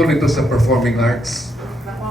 tungkol ito sa performing arts,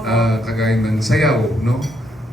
ah, kagaya ng sayaw, no?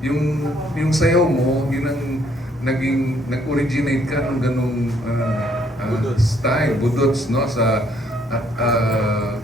Yung, yung sayaw mo, yun ang naging, nag-originate ka ng ganong ah, ah, style, budots, no? Sa, at ah,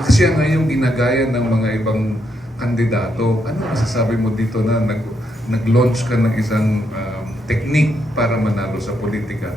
kasi siya ngayon ginagaya ng mga ibang kandidato. Ano masasabi mo dito na nag, nag-launch ka ng isang um, technique para manalo sa politika?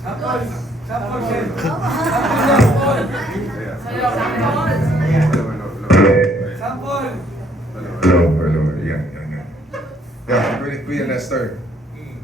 Sapol! Sapol! Kuya, Nestor.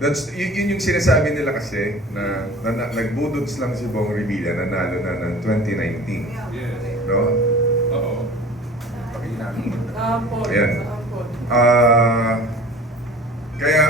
That's, yun, yun yung sinasabi nila kasi na, na, na nagbudots lang si Bong Revilla, nanalo na ng 2019. Yes. No? Oo. Sapol! Ayan. Sapol! Ah, kaya,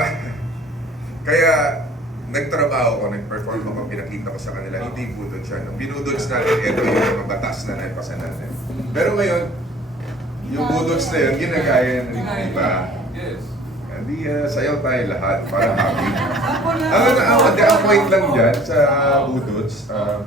kaya nagtrabaho ko, nag-perform ako, pinakita ko sa kanila, hindi budod siya. Nung binudods natin, ito yung mga batas na naipasa natin. Pero ngayon, yung budods na yun, ginagaya ng iba. Yes. Hindi, uh, sayaw tayo lahat para happy. Sapol na! Ang, ang, ang, ang point lang dyan sa budods, ah,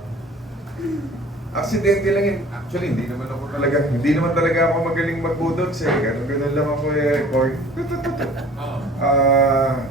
aksidente lang yun. Actually, hindi naman ako talaga, hindi naman talaga ako magaling magbudods eh. Ganun, ganun lang ako eh, record. Ah,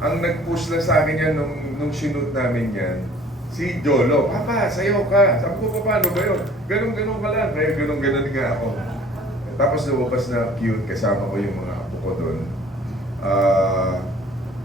ang nag-push lang sa akin yan nung, nung shoot namin yan, si Jolo, Papa, sayaw ka. Sabi ko, paano ba yun? Ganun-ganun ka lang. Kaya ganun-ganun nga ako. Tapos lumabas na cute, kasama ko yung mga apo ko doon. Ah,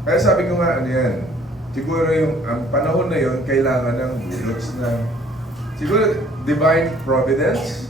kaya sabi ko nga, ano yan, siguro yung ang panahon na yon kailangan ng bullets na siguro divine providence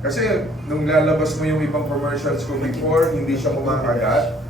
kasi nung lalabas mo yung ibang commercials ko before, hindi siya kumakagat.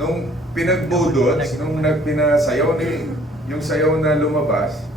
Nung pinagbudots, nung nagpinasayaw ni yung sayaw na lumabas,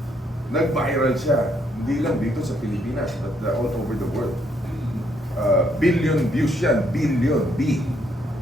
nag-viral siya. Hindi lang dito sa Pilipinas, but uh, all over the world. Uh, billion views yan, billion, B.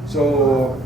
So,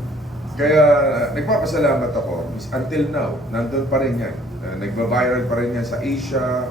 kaya nagpapasalamat ako. Until now, nandun pa rin yan. Uh, nagba-viral pa rin yan sa Asia.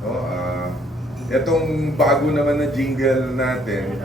No? Uh, itong bago naman na jingle natin,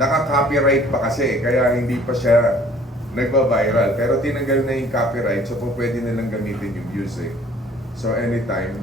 naka-copyright pa kasi, kaya hindi pa siya nagba-viral. Pero tinanggal na yung copyright, so po pwede nilang gamitin yung music. So anytime,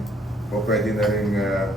po pwede na rin uh,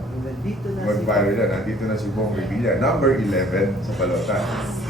mag-viral na. Nandito na si Bong Revilla, number 11 sa balota.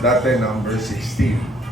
Dati number 16.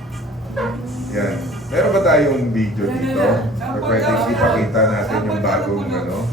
Yan. Meron ba tayong video dito? Na pwede ipakita natin yung bagong ano?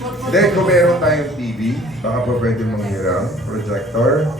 Hindi, kung meron tayong TV, baka pa pwede manghirang projector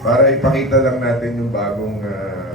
para ipakita lang natin yung bagong uh,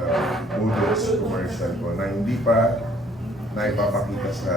Budos commercial ko na hindi pa na ipapakita sa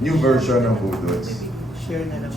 new version ng Budos. Share na lang.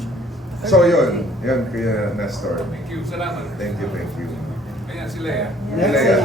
So yun, yun kaya Nestor. Thank you. Salamat. Thank you, thank you. Ayan, sila yan. Nila yan.